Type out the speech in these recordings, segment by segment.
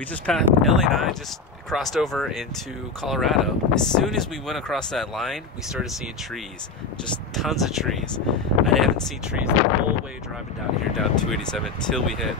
we just passed, Ellie and I just crossed over into Colorado. As soon as we went across that line, we started seeing trees. Just tons of trees. I haven't seen trees the whole way driving down here, down 287, till we hit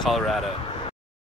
Colorado.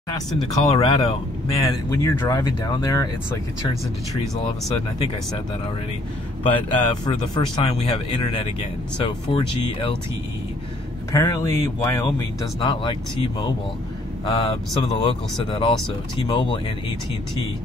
Passed into Colorado. Man, when you're driving down there, it's like it turns into trees all of a sudden. I think I said that already. But uh, for the first time, we have internet again. So 4G LTE. Apparently, Wyoming does not like T-Mobile. Uh, some of the locals said that also. T-Mobile and AT&T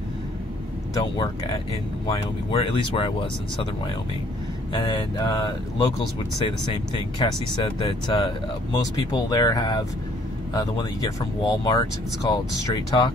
don't work at, in Wyoming, where at least where I was in southern Wyoming. And uh, locals would say the same thing. Cassie said that uh, most people there have uh, the one that you get from Walmart. It's called Straight Talk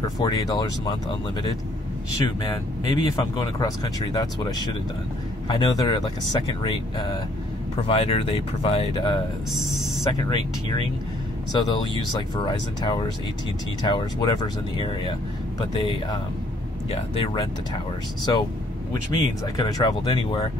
for $48 a month, unlimited. Shoot, man, maybe if I'm going across country, that's what I should have done. I know they're like a second-rate uh, provider. They provide uh, second-rate tiering so they'll use like Verizon towers, AT&T towers, whatever's in the area, but they, um, yeah, they rent the towers. So, which means I could have traveled anywhere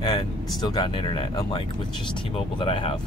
and still gotten internet, unlike with just T-Mobile that I have.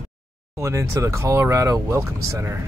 Pulling into the Colorado Welcome Center.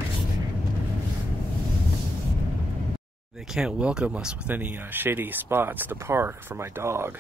They can't welcome us with any uh, shady spots to park for my dog.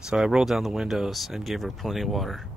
So I rolled down the windows and gave her plenty of water.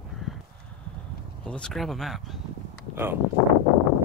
Well, let's grab a map. Oh.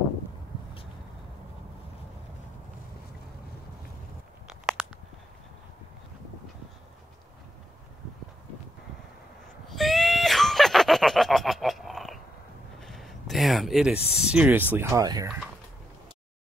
Damn, it is seriously hot here.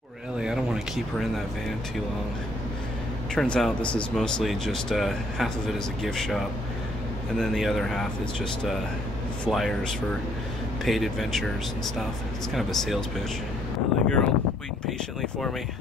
Poor Ellie, I don't want to keep her in that van too long. Turns out this is mostly just uh, half of it is a gift shop, and then the other half is just uh, flyers for paid adventures and stuff. It's kind of a sales pitch. Ellie girl, waiting patiently for me.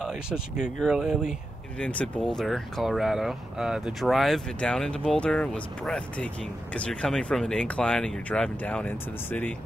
Oh, you're such a good girl, Ellie. Into Boulder, Colorado. Uh, the drive down into Boulder was breathtaking because you're coming from an incline and you're driving down into the city.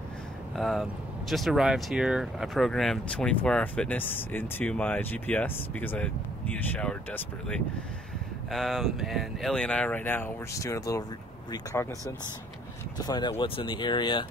Um, just arrived here. I programmed 24 hour fitness into my GPS because I need a shower desperately. Um, and Ellie and I, right now, we're just doing a little re reconnaissance to find out what's in the area.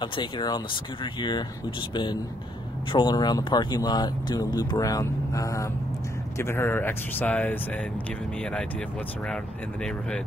I'm taking her on the scooter here. We've just been trolling around the parking lot, doing a loop around, um, giving her exercise and giving me an idea of what's around in the neighborhood.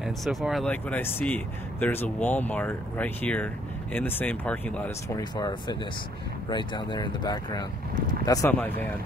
And so far, I like what I see. There's a Walmart right here in the same parking lot as 24 Hour Fitness, right down there in the background. That's not my van,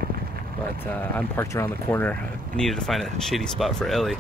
but uh, I'm parked around the corner. I needed to find a shady spot for Ellie.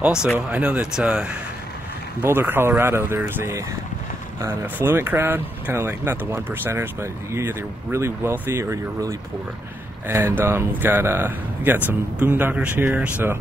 Also, I know that uh, in Boulder, Colorado, there's a an affluent crowd, kind of like not the one percenters, but you're either really wealthy or you're really poor. And um, we've got uh, we got some boondockers here, so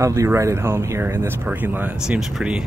I'll be right at home here in this parking lot. It seems pretty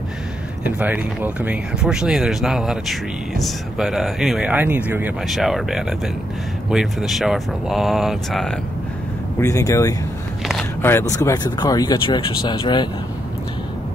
inviting, welcoming. Unfortunately, there's not a lot of trees, but uh, anyway, I need to go get my shower, man. I've been waiting for the shower for a long time. What do you think, Ellie? All right, let's go back to the car. You got your exercise, right?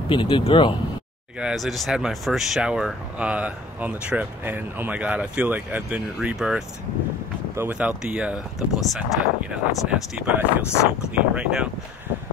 Being a good girl guys, I just had my first shower uh, on the trip, and oh my god, I feel like I've been rebirthed, but without the uh, the placenta. You know, that's nasty, but I feel so clean right now.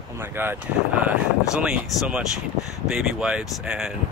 Oh my god, uh, there's only so much baby wipes and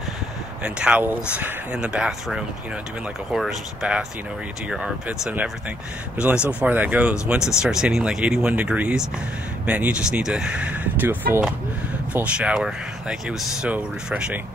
and towels in the bathroom. You know, doing like a horror's bath. You know, where you do your armpits and everything. There's only so far that goes. Once it starts hitting like 81 degrees, man, you just need to do a full full shower. Like it was so refreshing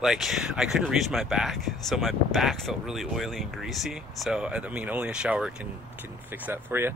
like I couldn't reach my back, so my back felt really oily and greasy. So I mean, only a shower can can fix that for you.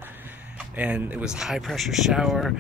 And it was high pressure shower,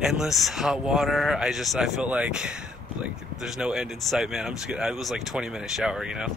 endless hot water. I just I felt like like there's no end in sight, man. I'm just I was like 20 minute shower, you know.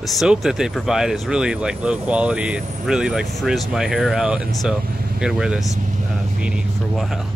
The soap that they provide is really like low quality. It really like frizzed my hair out, and so I gotta wear this uh, beanie for a while.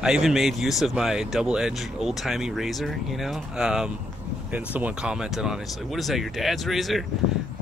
I even made use of my double-edged old-timey razor, you know. Um, and someone commented on it, it's like, "What is that? Your dad's razor?"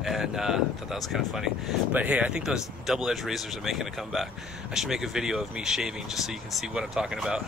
And uh, I thought that was kind of funny. But hey, I think those double-edged razors are making a comeback. I should make a video of me shaving just so you can see what I'm talking about.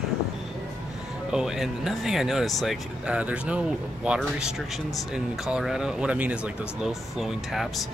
Oh, and another thing I noticed, like, uh, there's no water restrictions in Colorado. What I mean is like those low-flowing taps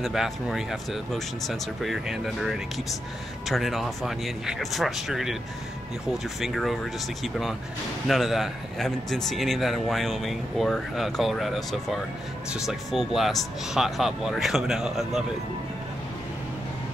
in the bathroom where you have to motion sensor, put your hand under it, and it keeps turning off on you, and you get frustrated you hold your finger over just to keep it on. None of that. I haven't didn't see any of that in Wyoming or uh, Colorado so far. It's just like full blast, hot, hot water coming out. I love it.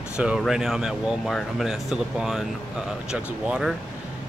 So right now I'm at Walmart. I'm gonna fill up on uh, jugs of water,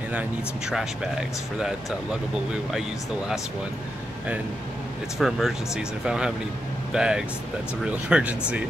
and I need some trash bags for that uh, luggable loo. I used the last one, and it's for emergencies. And if I don't have any bags, that's a real emergency.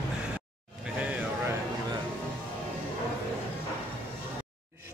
Hey, all right, look at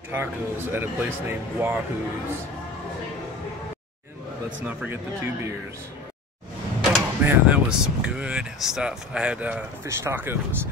that. Tacos at a place named Wahoo's. Let's not forget the two beers. Oh man, that was some good stuff. I had uh, fish tacos.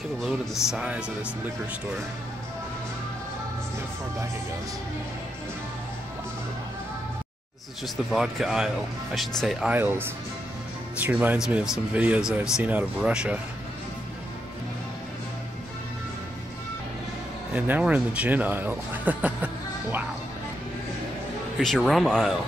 Get a load of the size of this liquor store. See how far back it goes. This is just the vodka aisle. I should say aisles. This reminds me of some videos that I've seen out of Russia. And now we're in the gin aisle. wow. Here's your rum aisle.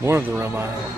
More of the rum aisle.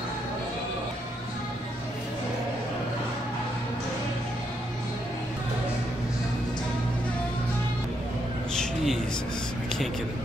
Jesus, I can't get it.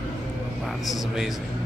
Wow, this is amazing.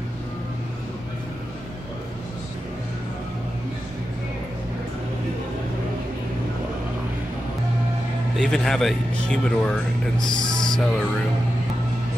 They even have a humidor and cellar room.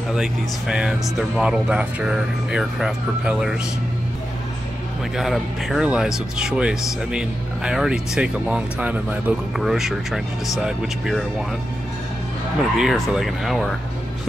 I like these fans. They're modeled after aircraft propellers. Oh my god, I'm paralyzed with choice. I mean, I already take a long time in my local grocer trying to decide which beer I want. I'm gonna be here for like an hour.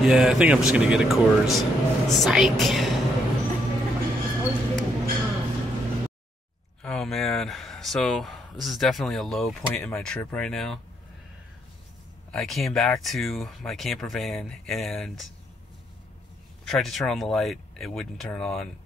yeah, I think I'm just gonna get a Coors. Psych! Oh man, so this is definitely a low point in my trip right now. I came back to my camper van and tried to turn on the light. It wouldn't turn on.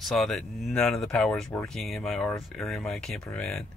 Saw that none of the power is working in my RV or in my camper van.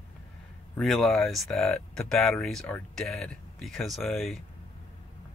Realized that the batteries are dead because I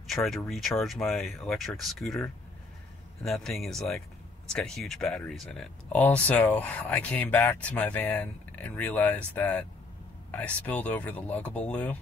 tried to recharge my electric scooter, and that thing is like it's got huge batteries in it. Also, I came back to my van and realized that I spilled over the luggable loo.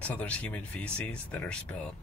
So there's human feces that are spilled.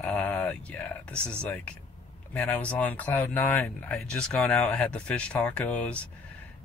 Uh, yeah, this is like, man, I was on cloud nine. I had just gone out, I had the fish tacos,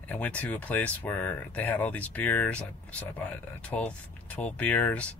and went to a place where they had all these beers. I, so I bought uh, 12, 12 beers.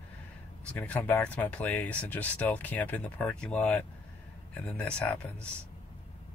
I was gonna come back to my place and just stealth camp in the parking lot, and then this happens.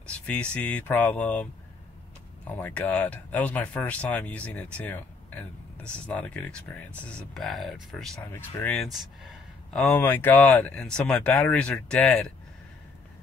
Feces problem. Oh my god, that was my first time using it too, and this is not a good experience. This is a bad first time experience. Oh my god. And so my batteries are dead.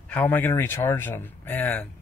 How am I going to recharge them? Man.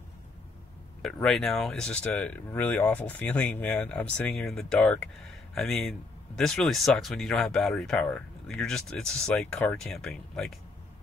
Right now it's just a really awful feeling, man. I'm sitting here in the dark. I mean, this really sucks when you don't have battery power. You're just it's just like car camping. Like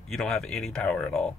you don't have any power at all.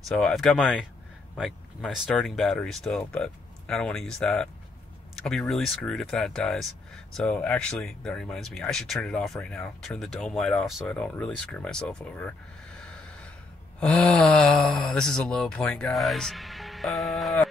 So I've got my my my starting battery still, but I don't want to use that. I'll be really screwed if that dies. So actually, that reminds me, I should turn it off right now. Turn the dome light off so I don't really screw myself over. Ah, oh, this is a low point, guys. Uh...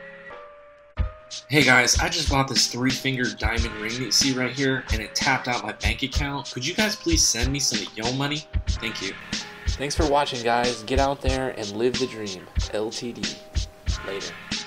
Hey guys, I just bought this three finger diamond ring that you see right here, and it tapped out my bank account. Could you guys please send me some of yo money? Thank you. Thanks for watching, guys. Get out there and live the dream. LTD. Later.